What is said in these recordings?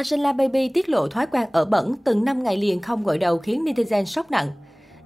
Angela Baby tiết lộ thói quen ở bẩn, từng 5 ngày liền không gội đầu khiến netizen sốc nặng.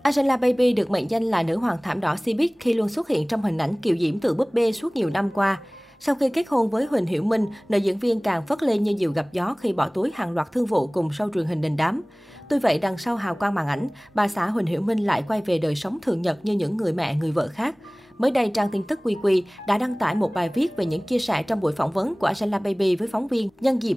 Angela Baby được mệnh danh là nữ hoàng thảm đỏ Cbiz khi luôn xuất hiện trong hình ảnh kiều diễm từ búp bê suốt nhiều năm qua. Sau khi kết hôn với Huỳnh Hiểu Minh, nữ diễn viên càng phất lên như diều gặp gió khi bỏ túi hàng loạt thương vụ cùng sau truyền hình đình đám. Tuy vậy, đằng sau hào quang màn ảnh, bà xã Huỳnh Hiểu Minh lại quay về đời sống thường nhật như những người mẹ, người vợ khác. Mới đây, trang tin tức QQ đã đăng tải một bài viết về những chia sẻ trong buổi phỏng vấn của Angela Baby với phóng viên nhân dịp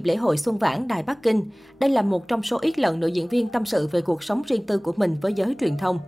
lễ hội Xuân Vãn Đài Bắc Kinh. Đây là một trong số ít lần nữ diễn viên tâm sự về cuộc sống riêng tư của mình với giới truyền thông.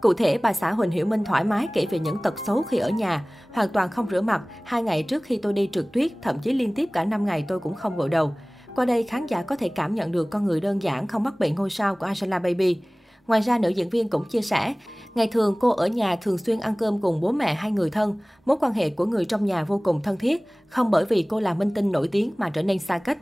Cụ thể, bà xã Huỳnh Hiểu Minh thoải mái kể về những tật xấu khi ở nhà, hoàn toàn không rửa mặt. Hai ngày trước khi tôi đi trượt tuyết, thậm chí liên tiếp cả 5 ngày tôi cũng không gội đầu. Qua đây, khán giả có thể cảm nhận được con người đơn giản không mắc bệnh ngôi sao của Angela Baby. Ngoài ra, nữ diễn viên cũng chia sẻ, ngày thường cô ở nhà thường xuyên ăn cơm cùng bố mẹ hai người thân. Mối quan hệ của người trong nhà vô cùng thân thiết, không bởi vì cô là minh tinh nổi tiếng mà trở nên xa cách.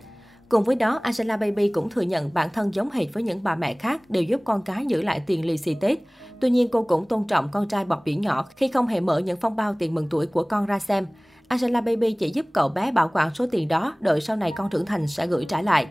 Cùng với đó, Angela Baby cũng thừa nhận bản thân giống hệt với những bà mẹ khác đều giúp con cái giữ lại tiền lì xì Tết. Tuy nhiên, cô cũng tôn trọng con trai bọt biển nhỏ khi không hề mở những phong bao tiền mừng tuổi của con ra xem. Angela Baby chỉ giúp cậu bé bảo quản số tiền đó, đợi sau này con trưởng thành sẽ gửi trả lại.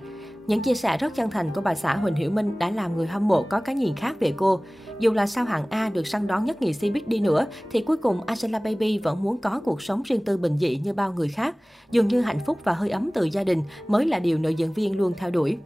Những chia sẻ rất chân thành của bà xã Huỳnh Hiểu Minh đã làm người hâm mộ có cái nhìn khác về cô. Dù là sao hạng A được săn đón nhất ngày si biết đi nữa, thì cuối cùng Angela Baby vẫn muốn có cuộc sống riêng tư bình dị như bao người khác. Dường như hạnh phúc và hơi ấm từ gia đình mới là điều nữ diễn viên luôn theo đuổi.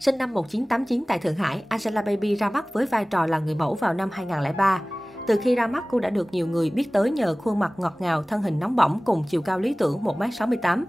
Sinh năm 1989 tại Thượng Hải, Angela Baby ra mắt với vai trò là người mẫu vào năm 2003. Từ khi ra mắt, cô đã được nhiều người biết tới nhờ khuôn mặt ngọt ngào, thân hình nóng bỏng cùng chiều cao lý tưởng 1m68.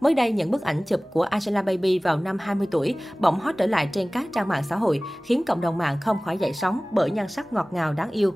Mới đây, những bức ảnh chụp của Angela Baby vào năm 20 tuổi bỗng hot trở lại trên các trang mạng xã hội, khiến cộng đồng mạng không khỏi dậy sóng bởi nhan sắc ngọt ngào đáng yêu.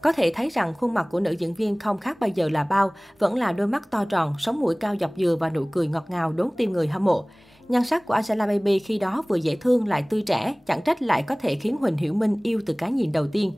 Có thể thấy rằng khuôn mặt của nữ diễn viên không khác bây giờ là bao, vẫn là đôi mắt to tròn, sống mũi cao dọc dừa và nụ cười ngọt ngào đốn tim người hâm mộ. Nhan sắc của Angela Baby khi đó vừa dễ thương lại tươi trẻ, chẳng trách lại có thể khiến Huỳnh Hiểu Minh yêu từ cái nhìn đầu tiên.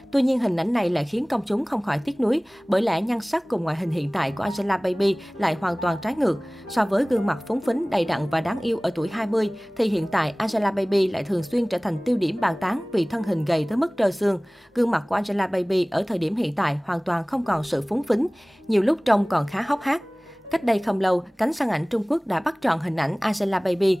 Tuy nhiên, hình ảnh này lại khiến công chúng không khỏi tiếc nuối, bởi lẽ nhan sắc cùng ngoại hình hiện tại của Angela Baby lại hoàn toàn trái ngược. So với gương mặt phúng phính, đầy đặn và đáng yêu ở tuổi 20, thì hiện tại Angela Baby lại thường xuyên trở thành tiêu điểm bàn tán vì thân hình gầy tới mức trơ xương. Gương mặt của Angela Baby ở thời điểm hiện tại hoàn toàn không còn sự phúng phính, nhiều lúc trông còn khá hốc hác. Cách đây không lâu, cánh săn ảnh Trung Quốc đã bắt trọn hình ảnh Angela Baby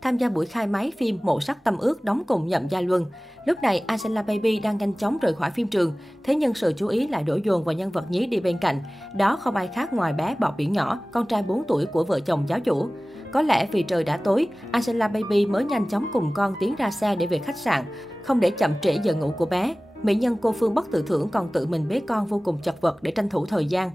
tham gia buổi khai máy phim Mộ sắc tâm ước đóng cùng Nhậm Gia Luân. Lúc này, Angela Baby đang nhanh chóng rời khỏi phim trường, thế nhưng sự chú ý lại đổ dồn vào nhân vật nhí đi bên cạnh. Đó không ai khác ngoài bé bọt biển nhỏ, con trai 4 tuổi của vợ chồng giáo chủ. Có lẽ vì trời đã tối, Angela Baby mới nhanh chóng cùng con tiến ra xe để về khách sạn, không để chậm trễ giờ ngủ của bé. Mỹ nhân cô Phương bất tự thưởng còn tự mình bế con vô cùng chật vật để tranh thủ thời gian.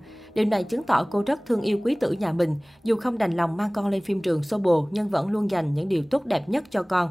Điều này chứng tỏ cô rất thương yêu quý tử nhà mình, dù không đành lòng mang con lên phim trường xô bồ nhưng vẫn luôn dành những điều tốt đẹp nhất cho con.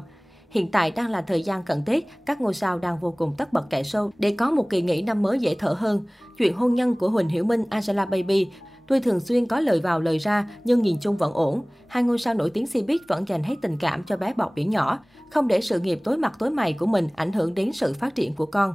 Hiện tại đang là thời gian cận Tết, các ngôi sao đang vô cùng tất bật kẻ sâu để có một kỳ nghỉ năm mới dễ thở hơn. Chuyện hôn nhân của Huỳnh Hiểu Minh, Angela Baby Tuy thường xuyên có lời vào lời ra, nhưng nhìn chung vẫn ổn. Hai ngôi sao nổi tiếng Cbiz vẫn dành hết tình cảm cho bé bọt biển nhỏ, không để sự nghiệp tối mặt tối mày của mình ảnh hưởng đến sự phát triển của con.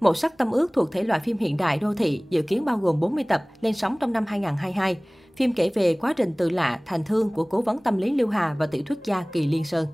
Một sắc tâm ước thuộc thể loại phim hiện đại đô thị, dự kiến bao gồm 40 tập, lên sóng trong năm 2022. Phim kể về quá trình từ lạ thành thương của cố vấn tâm lý Lưu Hà và tiểu thuyết gia Kỳ Liên Sơn.